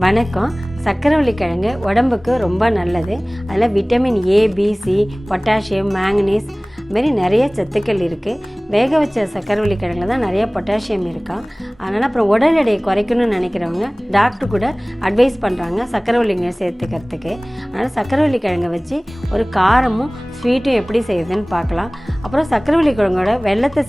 வணக்கம். சக்கரவள்ளி கிழங்கு உடம்புக்கு ரொம்ப நல்லது. அதில் vitamin A B C potassium manganese மாரி நிறைய சத்துக்கள் இருக்குது வேக வச்ச சக்கரவள்ளி கிழங்குல தான் நிறைய பொட்டாசியம் இருக்கா? அதனால் அப்புறம் உடல் எடையை குறைக்கணும்னு நினைக்கிறவங்க டாக்டர் கூட அட்வைஸ் பண்ணுறாங்க சக்கரவள்ளிங்க சேர்த்துக்கிறதுக்கு. அதனால் சக்கரவள்ளி கிழங்கை வச்சு ஒரு காரமும் ஸ்வீட்டும் எப்படி செய்யுதுன்னு பார்க்கலாம். அப்புறம் சக்கரவள்ளி கிழங்கோட வெள்ளத்தை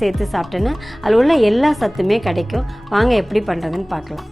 சேர்த்து சாப்பிட்டோன்னா அதில் உள்ள எல்லா சத்துமே கிடைக்கும். வாங்க எப்படி பண்ணுறதுன்னு பார்க்கலாம்.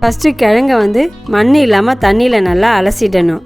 ஃபஸ்ட்டு கிழங்க வந்து மண் இல்லாமல் தண்ணியில் நல்லா அலசிடணும்.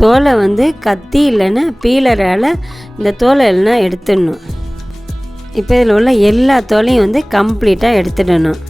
தோலை வந்து கத்தி இல்லைன்னா பீலரால் இந்த தோலை எல்லாம் எடுத்துடணும். இப்போ இதில் உள்ள எல்லா தோலையும் வந்து கம்ப்ளீட்டாக எடுத்துடணும்.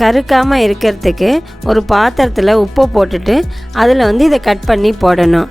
கருக்காமல் இருக்கிறதுக்கு ஒரு பாத்திரத்தில் உப்பு போட்டுட்டு அதில் வந்து இதை கட் பண்ணி போடணும்.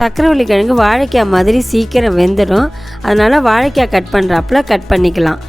சக்கரவள்ளி கிழங்கு வாழைக்காய் மாதிரி சீக்கிரம் வெந்துடும் அதனால் வாழைக்காய் கட் பண்ணுறாப்புல கட் பண்ணிக்கலாம்.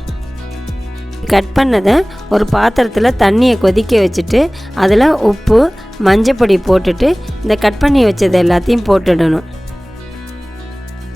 கட் பண்ணதை ஒரு பாத்திரத்தில் தண்ணியை கொதிக்க வச்சுட்டு அதில் உப்பு மஞ்சப்பொடி போட்டுட்டு இந்த கட் பண்ணி வச்சது எல்லாத்தையும் போட்டுடணும்.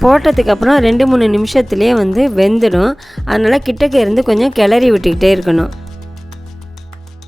போட்டதுக்கப்புறம் ரெண்டு மூணு நிமிஷத்துலேயே வந்து வெந்துடும். அதனால் கிட்டக்க இருந்து கொஞ்சம் கிளறி விட்டுக்கிட்டே இருக்கணும்.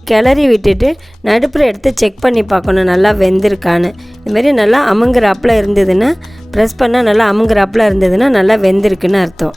கிளறி விட்டுட்டு நடுப்புற எடுத்து செக் பண்ணி பார்க்கணும் நல்லா வெந்திருக்கான்னு. இதுமாரி நல்லா அமுங்குறாப்பில் இருந்ததுன்னா ப்ரெஸ் பண்ணால் நல்லா அமுங்குறாப்பில் இருந்ததுன்னா நல்லா வெந்திருக்குன்னு அர்த்தம்.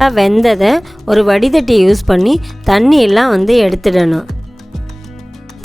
நல்லா வெந்ததை ஒரு வடிதட்டி யூஸ் பண்ணி தண்ணியெல்லாம் வந்து எடுத்துடணும்.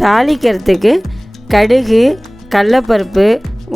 தாளிக்கிறதுக்கு கடுகு கடலப்பருப்பு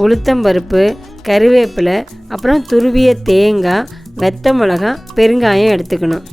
உளுத்தம்பருப்பு கருவேப்பிலை அப்புறம் துருவிய தேங்காய் வெத்த மிளகா பெருங்காயம் எடுத்துக்கணும்.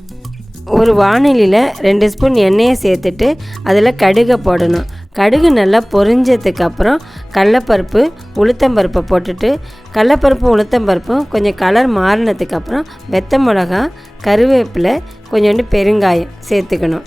ஒரு வானிலையில் ரெண்டு ஸ்பூன் எண்ணெயை சேர்த்துட்டு அதில் கடுகை போடணும். கடுகு நல்லா பொரிஞ்சதுக்கு அப்புறம் கடலப்பருப்பு உளுத்தம்பருப்பை போட்டுட்டு கடலப்பருப்பும் உளுத்தம்பருப்பும் கொஞ்சம் கலர் மாறினதுக்கு அப்புறம் வெத்த மிளகா கருவேப்பிலை கொஞ்சோண்டு பெருங்காயம் சேர்த்துக்கணும்.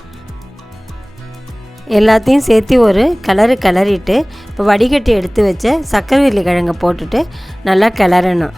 எல்லாத்தையும் சேர்த்து ஒரு கலரு கிளறிட்டு இப்போ வடிகட்டி எடுத்து வச்ச சக்கரவள்ளி கிழங்கை போட்டுட்டு நல்லா கிளறணும்.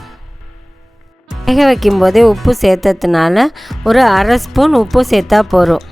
வேக வைக்கும்போதே உப்பு சேர்த்ததுனால ஒரு அரை ஸ்பூன் உப்பு சேர்த்தா போதும்.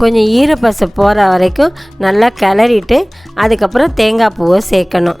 கொஞ்சம் ஈரப்பசை போகிற வரைக்கும் நல்லா கிளறிட்டு அதுக்கப்புறம் தேங்காய் பூவை சேர்க்கணும்.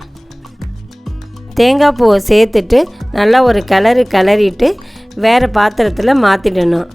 தேங்காய் பூவை சேர்த்துட்டு நல்லா ஒரு கிளறு கிளறிட்டு வேறு பாத்திரத்தில் மாற்றிடணும்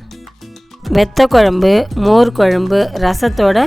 வெத்த குழம்பு மோர் குழம்பு ரசத்தோட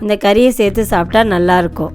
இந்த கறியை சேர்த்து சாப்பிட்டா நல்லாயிருக்கும்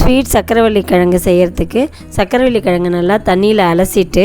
ஸ்வீட் சக்கரவள்ளி கிழங்கு செய்கிறதுக்கு சக்கரவள்ளி கிழங்கு நல்லா தண்ணியில் அலசிட்டு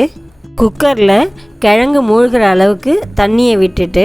குக்கரில் கிழங்கு மூழ்கிற அளவுக்கு தண்ணியை விட்டுட்டு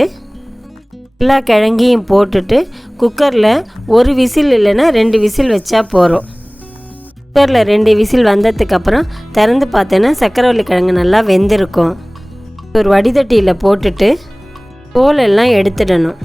எல்லா கிழங்கையும் போட்டுட்டு குக்கரில் ஒரு விசில் இல்லைன்னா ரெண்டு விசில் வச்சா போகிறோம் குக்கரில் ரெண்டு விசில் வந்ததுக்கப்புறம் திறந்து பார்த்தேன்னா சக்கரவள்ளி கிழங்கு நல்லா வெந்திருக்கும். ஒரு வடிதட்டியில் போட்டுட்டு தோலெல்லாம் எடுத்துடணும்.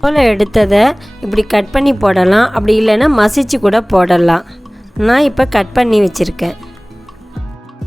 தோலை எடுத்ததை இப்படி கட் பண்ணி போடலாம். அப்படி இல்லைன்னா மசிச்சு கூட போடலாம். நான் இப்போ கட் பண்ணி வச்சுருக்கேன்.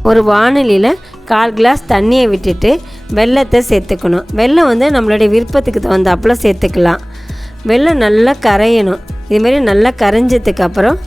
ஒரு வானொலியில் கால் கிளாஸ் தண்ணியை விட்டுட்டு வெள்ளத்தை சேர்த்துக்கணும். வெல்லம் வந்து நம்மளுடைய விருப்பத்துக்கு தகுந்தாப்புல சேர்த்துக்கலாம். வெள்ளம் நல்லா கரையணும். இதுமாரி நல்லா கரைஞ்சதுக்கு அப்புறம்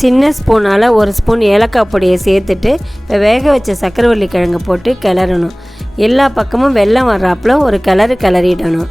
சின்ன ஸ்பூனால் ஒரு ஸ்பூன் ஏலக்காய் பொடியை சேர்த்துட்டு இப்போ வேக வச்ச சக்கரவள்ளி கிழங்கு போட்டு கிளறணும். எல்லா பக்கமும் வெள்ளம் வர்றாப்புல ஒரு கிளறு கிளறிடணும்.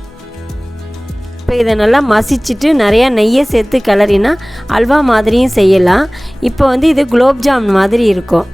இப்போ இதை நல்லா மசிச்சுட்டு நிறையா நெய்யை சேர்த்து கிளறினா அல்வா மாதிரியும் செய்யலாம். இப்போ வந்து இது குலோப்ஜாம் மாதிரி இருக்கும்.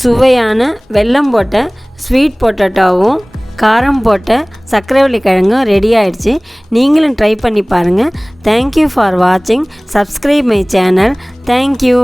சுவையான வெல்லம் போட்ட ஸ்வீட் பொட்டேட்டோவும் காரம் போட்ட சர்க்கரைவள்ளி கிழங்கும் ரெடி ஆயிடுச்சு. நீங்களும் ட்ரை பண்ணி பாருங்கள் தேங்க்யூ ஃபார் வாட்சிங் subscribe my channel thank you